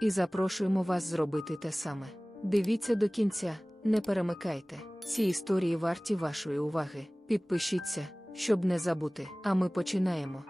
і запрошуємо вас зробити те саме. Дивіться до кінця, не перемикайте. Ці історії варті вашої уваги. Підпишіться, щоб не забути. А ми починаємо.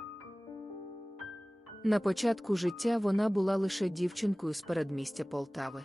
На початку життя вона була лише дівчинкою з передмістя Полтави.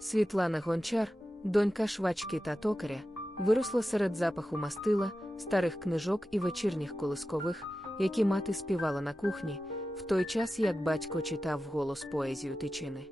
Світлана Гончар, донька швачки та токаря, виросла серед запаху мастила, старих книжок і вечірніх колискових, які мати співала на кухні, в той час як батько читав вголос поезію тичини.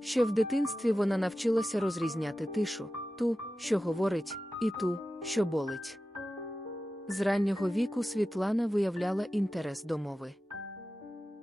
Ще в дитинстві вона навчилася розрізняти тишу, ту, що говорить, і ту, що болить. З раннього віку Світлана виявляла інтерес до мови.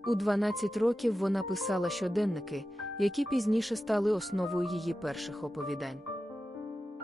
У 12 років вона писала щоденники, які пізніше стали основою її перших оповідань.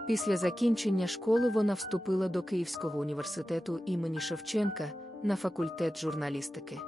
Після закінчення школи вона вступила до Київського університету імені Шевченка на факультет журналістики.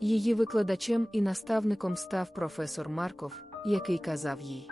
Її викладачем і наставником став професор Марков, який казав їй: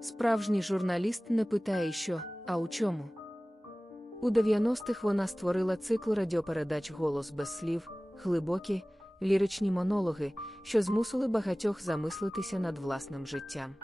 Справжній журналіст не питає, що, а у чому. У 90-х вона створила цикл радіопередач Голос без слів, глибокі, ліричні монологи, що змусили багатьох замислитися над власним життям.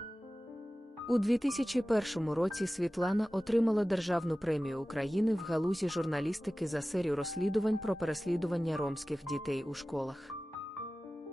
У 2001 році Світлана отримала Державну премію України в галузі журналістики за серію розслідувань про переслідування ромських дітей у школах.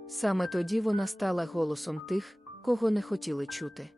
Саме тоді вона стала голосом тих, кого не хотіли чути.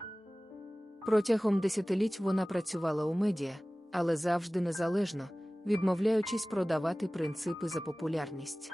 Протягом десятиліть вона працювала у медіа, але завжди незалежно, відмовляючись продавати принципи за популярність.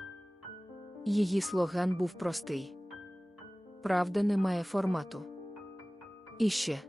Її слоган був простий: Правда не має формату. І ще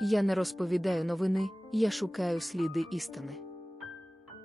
я не розповідаю новини, я шукаю сліди істини.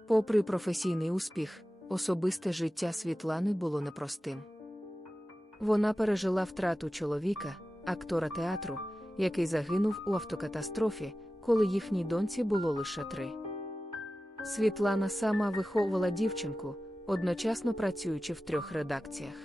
Попри професійний успіх, особисте життя Світлани було непростим. Вона пережила втрату чоловіка, актора театру, який загинув у автокатастрофі, коли їхній доньці було лише три. Світлана сама виховувала дівчинку, одночасно працюючи в трьох редакціях.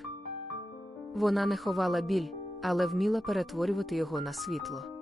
Вона не ховала біль, але вміла перетворювати його на світло.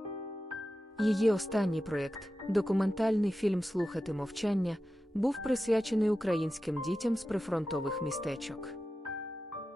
Її останній проєкт, документальний фільм Слухати мовчання, був присвячений українським дітям з прифронтових містечок.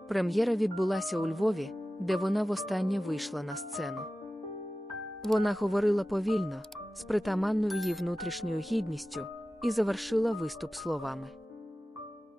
Прем'єра відбулася у Львові, де вона востаннє вийшла на сцену. Вона говорила повільно, з притаманною її внутрішньою гідністю, і завершила виступ словами.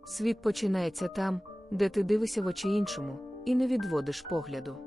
Світ починається там, де ти дивишся в очі іншому, і не відводиш погляду.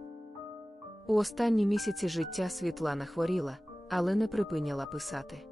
У останні місяці життя Світлана хворіла, але не припиняла писати.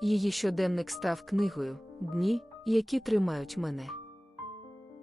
Її щоденник став книгою Дні, які тримають мене.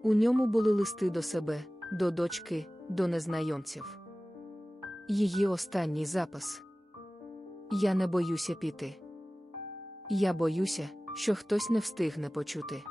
У ньому були листи до себе, до дочки, до незнайомців. Її останній запис. Я не боюся піти. Я боюся, що хтось не встигне почути.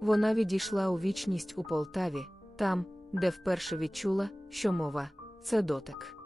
Вона відійшла у вічність у Полтаві, там, де вперше відчула, що мова це дотик.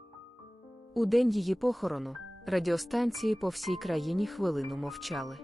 У день її похорону радіостанції по всій країні хвилину мовчали.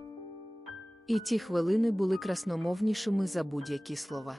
І ті хвилини були красномовнішими за будь-які слова.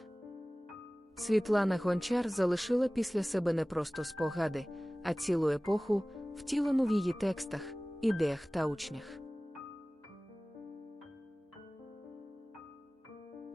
Світлана Гончар залишила після себе не просто спогади, а цілу епоху, втілену в її текстах, ідеях та учнях.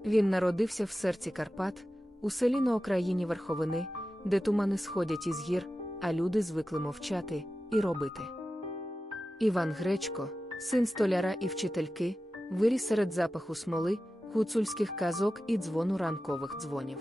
Він народився в серці Карпат, у селі на окраїні верховини, де тумани сходять із гір, а люди звикли мовчати і робити. Іван Гречко, син столяра і вчительки, виріс серед запаху смоли, гуцульських казок і дзвону ранкових дзвонів.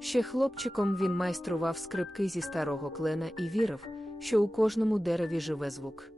Ще хлопчиком він майстрував скрипки зі старого клена і вірив, що у кожному дереві живе звук.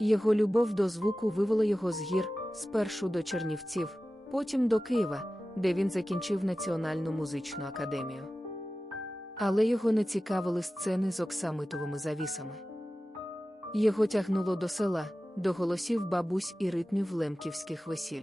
Його любов до звуку вивела його з гір, спершу до Чернівців, потім до Києва, де він закінчив Національну музичну академію. Але його не цікавили сцени з оксамитовими завісами. Його тягнуло до села, до голосів бабусь і ритмів лемківських весіль.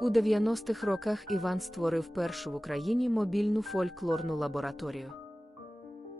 У 90-х роках Іван створив першу в Україні мобільну фольклорну лабораторію.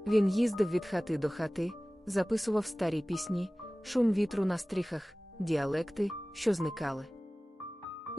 Він їздив від хати до хати, записував старі пісні, шум вітру на стріхах, діалекти, що зникали.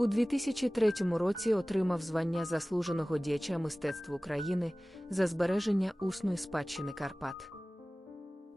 У 2003 році отримав звання заслуженого діяча мистецтв України за збереження усної спадщини Карпат.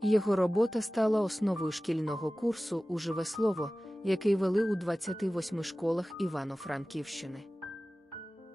Його робота стала основою шкільного курсу у живе слово, який вели у 28 школах Івано-Франківщини.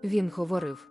Він говорив: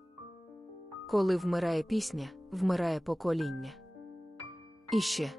Коли вмирає пісня, вмирає покоління. І ще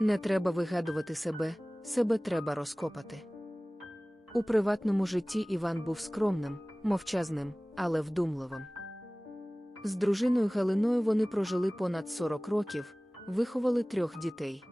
не треба вигадувати себе, себе треба розкопати. У приватному житті Іван був скромним, мовчазним, але вдумливим. З дружиною Галиною вони прожили понад 40 років, виховали трьох дітей.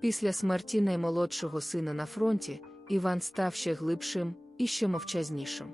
Після смерті наймолодшого сина на фронті Іван став ще глибшим і ще мовчазнішим.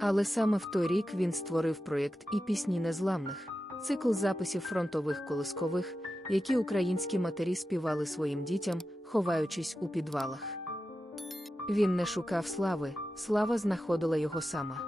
Але саме в той рік він створив проєкт і пісні незламних, цикл записів фронтових колискових, які українські матері співали своїм дітям, ховаючись у підвалах. Він не шукав слави, слава знаходила його сама.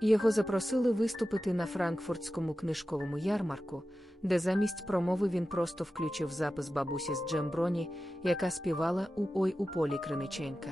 Його запросили виступити на франкфуртському книжковому ярмарку, де замість промови він просто включив запис бабусі з Джемброні, яка співала у Ой у полі Криниченка.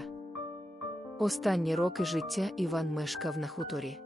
Останні роки життя Іван мешкав на хуторі.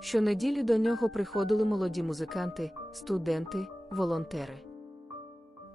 Щонеділі до нього приходили молоді музиканти, студенти, волонтери.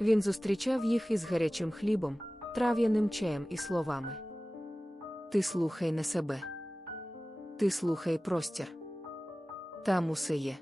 Він зустрічав їх із гарячим хлібом, трав'яним чаєм і словами. Ти слухай не себе. Ти слухай простір. Там усе є.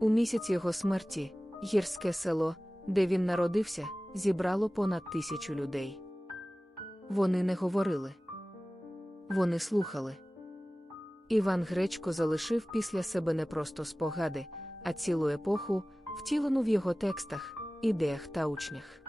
У місяць його смерті гірське село, де він народився, зібрало понад тисячу людей. Вони не говорили. Вони слухали. Іван Гречко залишив після себе не просто спогади, а цілу епоху, втілену в його текстах, ідеях та учнях.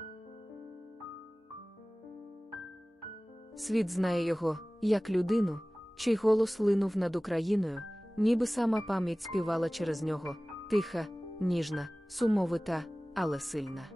Світ знає його, як людину, чий голос линув над Україною, ніби сама пам'ять співала через нього, тиха, ніжна, сумовита, але сильна.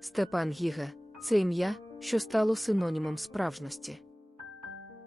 Степан Гіга це ім'я, що стало синонімом справжності.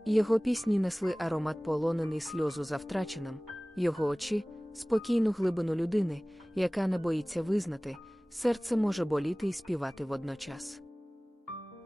Його пісні несли аромат полонений сльозу за втраченим, його очі спокійну глибину людини, яка не боїться визнати, серце може боліти і співати водночас.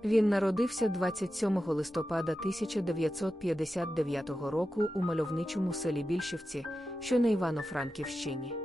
Він народився 27 листопада 1959 року у мальовничому селі Більшівці, що на Івано-Франківщині.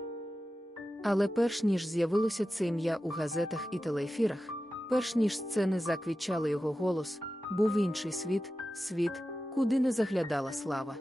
Але перш ніж з'явилося це ім'я у газетах і телеефірах, перш ніж сцени заквічали його голос, був інший світ, світ, куди не заглядала слава.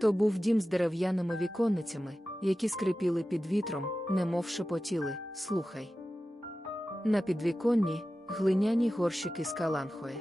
То був дім з дерев'яними віконницями, які скрипіли під вітром, немов шепотіли, слухай. На підвіконні глиняні горщики з каланхою.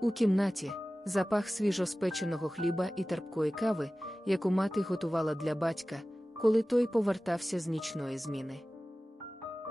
У кімнаті запах свіжоспеченого хліба і терпкої кави, яку мати готувала для батька, коли той повертався з нічної зміни.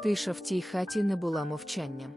Тиша в тій хаті не була мовчанням.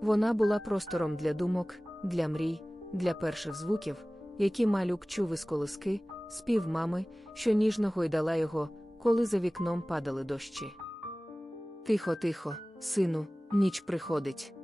Вона була простором для думок, для мрій, для перших звуків, які малюк чув із колиски, спів мами, що ніжно гойдала його, коли за вікном падали дощі. Тихо, тихо, сину, ніч приходить.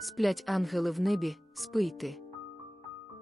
Сплять ангели в небі, спи й ти.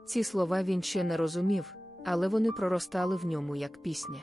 Ці слова він ще не розумів, але вони проростали в ньому як пісня.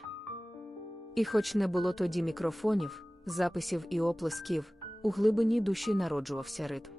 І хоч не було тоді мікрофонів, записів і оплесків, у глибині душі народжувався ритм.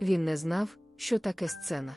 Він не знав, що таке сцена.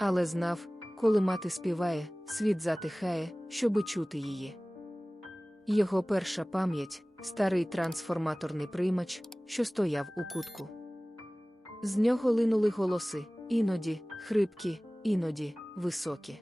Але знав, коли мати співає, світ затихає, щоби чути її. Його перша пам'ять старий трансформаторний приймач, що стояв у кутку. З нього линули голоси, іноді хрипкі, іноді високі.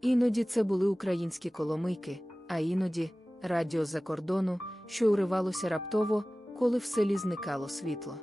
Іноді це були українські коломийки, а іноді радіо за кордону, що уривалося раптово, коли в селі зникало світло.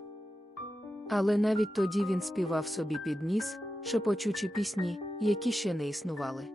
Але навіть тоді він співав собі під ніс, шепочучі пісні, які ще не існували.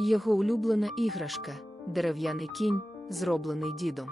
Його улюблена іграшка, дерев'яний кінь, зроблений дідом.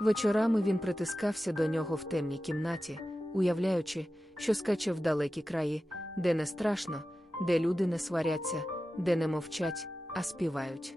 Вечорами він притискався до нього в темній кімнаті, уявляючи, що скаче в далекі краї, де не страшно, де люди не сваряться, де не мовчать, а співають.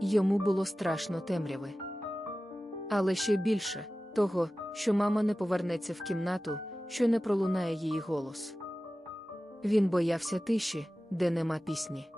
Йому було страшно темряви. Але ще більше того, що мама не повернеться в кімнату, що не пролунає її голос. Він боявся тиші, де нема пісні.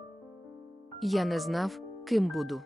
Я не знав, ким буду.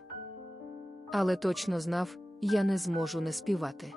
Але точно знав, я не зможу не співати.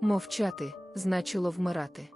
Мовчати значило вмирати.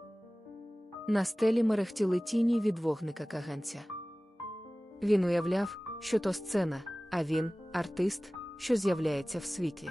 На стелі мерехтіли тіні від вогника каганця. Він уявляв, що то сцена, а він артист, що з'являється в світі.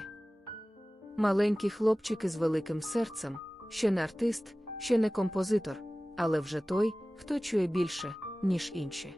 Маленький хлопчик із великим серцем, ще не артист, ще не композитор, але вже той, хто чує більше, ніж інші.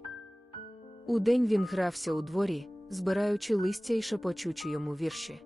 Удень він грався у дворі, збираючи листя і шепочучи йому вірші.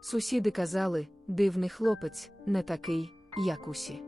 Сусіди казали, дивний хлопець, не такий, як усі.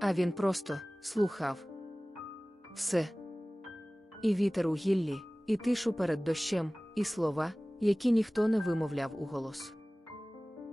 А він просто слухав все. І вітер у гіллі, і тишу перед дощем, і слова, які ніхто не вимовляв у голос.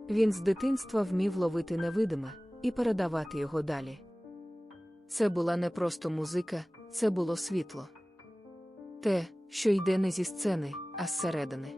Він з дитинства вмів ловити невидиме і передавати його далі. Це була не просто музика, це було світло. Те, що йде не зі сцени, а зсередини.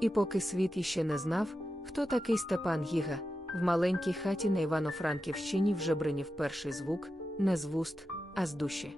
І поки світ іще не знав, хто такий Степан Гіга, в маленькій хаті на Івано-Франківщині вже бринів перший звук, не з вуст, а з душі.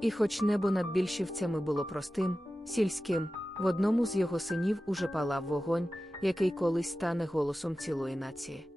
І хоч небо над більшівцями було простим, сільським, в одному з його синів уже палав вогонь, який колись стане голосом цілої нації.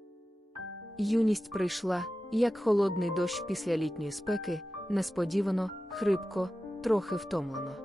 Юність прийшла, як холодний дощ після літньої спеки, несподівано, хрипко, трохи втомлено.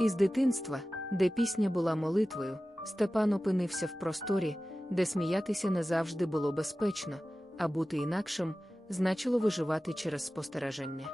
Із дитинства, де пісня була молитвою, Степан опинився в просторі, де сміятися не завжди було безпечно, а бути інакшим значило виживати через спостереження.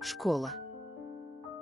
Школа.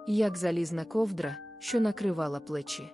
Як залізна ковдра, що накривала плечі.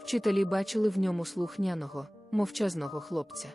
Вчителі бачили в ньому слухняного, мовчазного хлопця.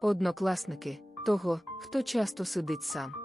Однокласники того, хто часто сидить сам.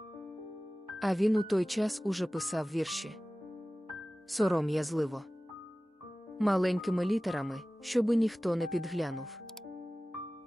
А він у той час уже писав вірші. Сором'язливо. Маленькими літерами, щоби ніхто не підглянув.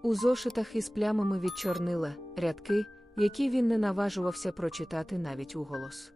У зошитах із плямами від чорнила рядки, які він не наважувався прочитати навіть уголос.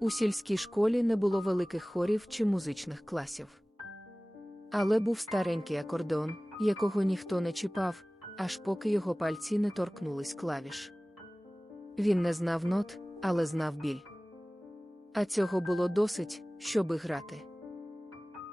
У сільській школі не було великих хорів чи музичних класів. Але був старенький акордеон, якого ніхто не чіпав, аж поки його пальці не торкнулись клавіш. Він не знав нот, але знав біль. А цього було досить, щоби грати.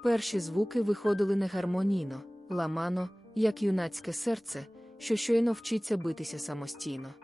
Перші звуки виходили негармонійно, ламано, як юнацьке серце, що щойно вчиться битися самостійно.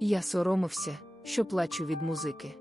Я соромився, що плачу від музики.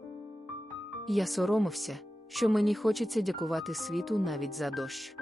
Я соромився, що мені хочеться дякувати світу навіть за дощ.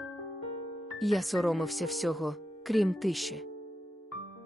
Я соромився всього, крім тиші.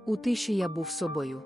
У тиші я був собою.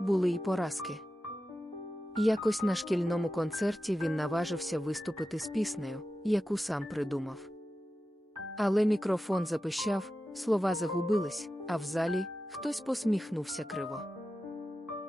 Були й поразки. Якось на шкільному концерті він наважився виступити з піснею, яку сам придумав. Але мікрофон запищав, слова загубились, а в залі хтось посміхнувся криво.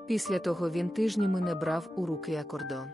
Після того він тижнями не брав у руки акордеон.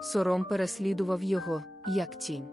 Сором переслідував його, як тінь.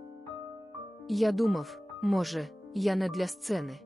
Я думав, може, я не для сцени.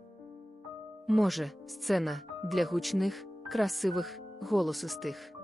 Може, сцена для гучних, красивих, голосистих.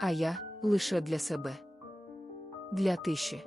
А я лише для себе, для тиші.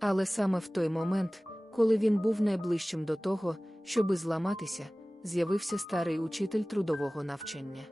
Але саме в той момент, коли він був найближчим до того, щоби зламатися, з'явився старий учитель трудового навчання.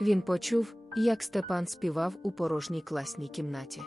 Він почув, як Степан співав у порожній класній кімнаті.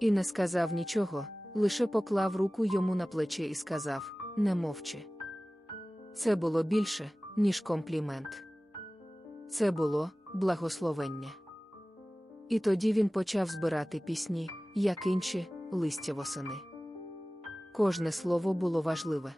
І не сказав нічого, лише поклав руку йому на плече і сказав: Не мовчи. Це було більше, ніж комплімент. Це було благословення. І тоді він почав збирати пісні, як інші, листя восени. Кожне слово було важливе,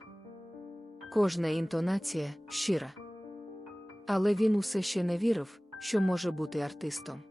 кожна інтонація щира. Але він усе ще не вірив, що може бути артистом.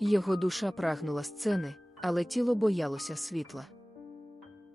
Його душа прагнула сцени, але тіло боялося світла.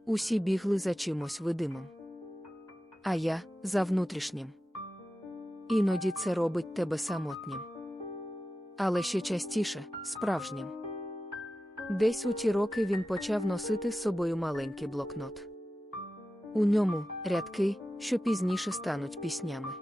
Усі бігли за чимось видимим. А я за внутрішнім. Іноді це робить тебе самотнім. Але ще частіше справжнім. Десь у ті роки він почав носити з собою маленький блокнот. У ньому рядки, що пізніше стануть піснями.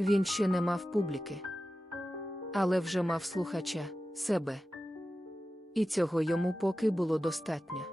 Він ще не мав публіки, але вже мав слухача себе. І цього йому поки було достатньо.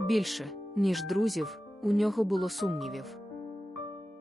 Більше, ніж друзів, у нього було сумнівів.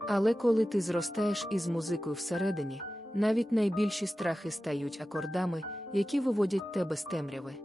Але коли ти зростаєш із музикою всередині, навіть найбільші страхи стають акордами, які виводять тебе з темряви.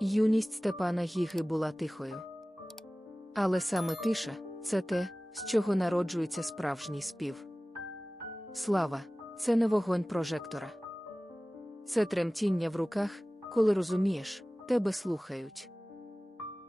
Юність Степана Гіги була тихою. Але саме тиша це те, з чого народжується справжній спів. Слава це не вогонь прожектора. Це тремтіння в руках, коли розумієш, тебе слухають.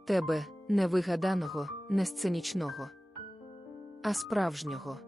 Тебе не вигаданого, не сценічного, а справжнього.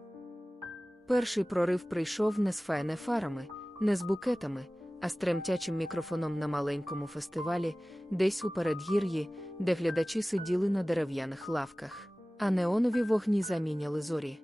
Перший прорив прийшов не з фаєнефарами, не з букетами, а з тремтячим мікрофоном на маленькому фестивалі, десь у передгір'ї, де глядачі сиділи на дерев'яних лавках, а неонові вогні заміняли зорі.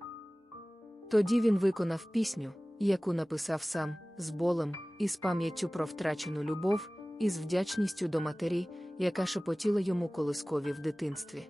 Тоді він виконав пісню, яку написав сам, з болем, і з пам'яттю про втрачену любов, і з вдячністю до матері, яка шепотіла йому колискові в дитинстві.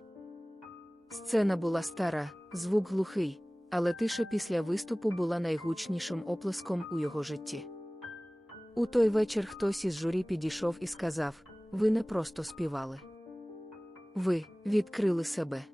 Сцена була стара, звук глухий, але тиша після виступу була найгучнішим оплеском у його житті. У той вечір хтось із журі підійшов і сказав: Ви не просто співали. Ви відкрили себе.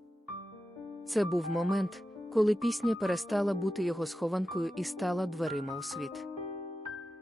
Це був момент, коли пісня перестала бути його схованкою і стала дверима у світ.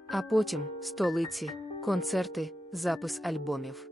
А потім столиці, концерти, запис альбомів.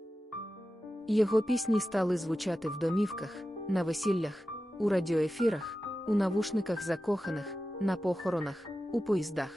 Його пісні стали звучати в домівках, на весіллях, у радіоефірах, у навушниках закоханих, на похоронах, у поїздах.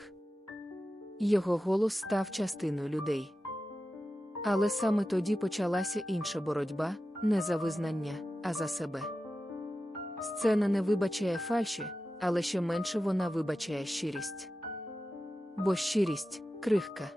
Його голос став частиною людей. Але саме тоді почалася інша боротьба не за визнання, а за себе. Сцена не вибачає фальші, але ще менше вона вибачає щирість. Бо щирість крихка.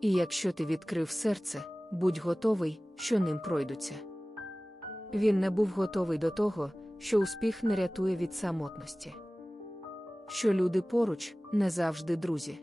І якщо ти відкрив серце, будь готовий, що ним пройдуться. Він не був готовий до того, що успіх не рятує від самотності. Що люди поруч не завжди друзі.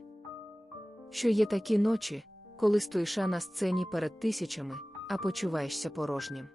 Що є такі ночі, коли стоїш на сцені перед тисячами, а почуваєшся порожнім.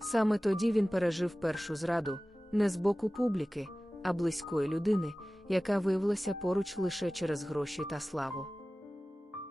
Саме тоді він пережив першу зраду, не з боку публіки, а близької людини, яка виявилася поруч лише через гроші та славу.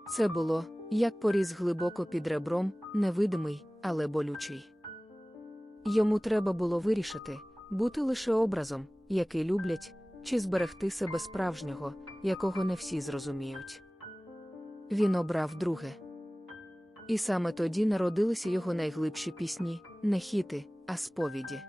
Це було, як поріз глибоко під ребром, невидимий, але болючий. Йому треба було вирішити, бути лише образом, який люблять, чи зберегти себе справжнього, якого не всі зрозуміють. Він обрав друге. І саме тоді народилися його найглибші пісні, не хіти, а сповіді.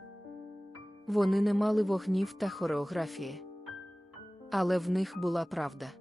Вони не мали вогнів та хореографії. Але в них була правда.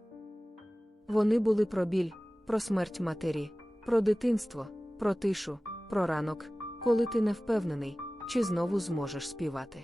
Вони були про біль, про смерть матері, про дитинство, про тишу, про ранок, коли ти не впевнений, чи знову зможеш співати.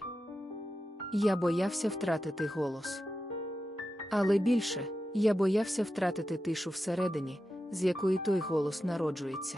Я боявся втратити голос. Але більше я боявся втратити тишу всередині, з якої той голос народжується.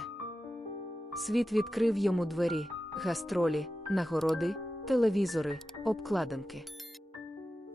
Світ відкрив йому двері, гастролі, нагороди, телевізори, обкладинки.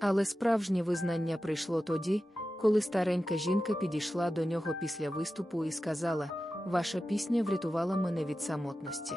Але справжнє визнання прийшло тоді, коли старенька жінка підійшла до нього після виступу і сказала: Ваша пісня врятувала мене від самотності.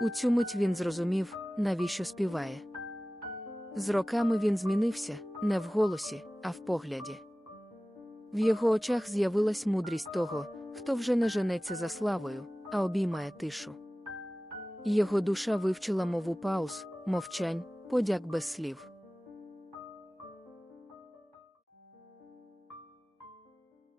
У цю мить він зрозумів, навіщо співає. З роками він змінився не в голосі, а в погляді. В його очах з'явилась мудрість того, хто вже не женеться за славою, а обіймає тишу. Його душа вивчила мову пауз, мовчань, подяк без слів.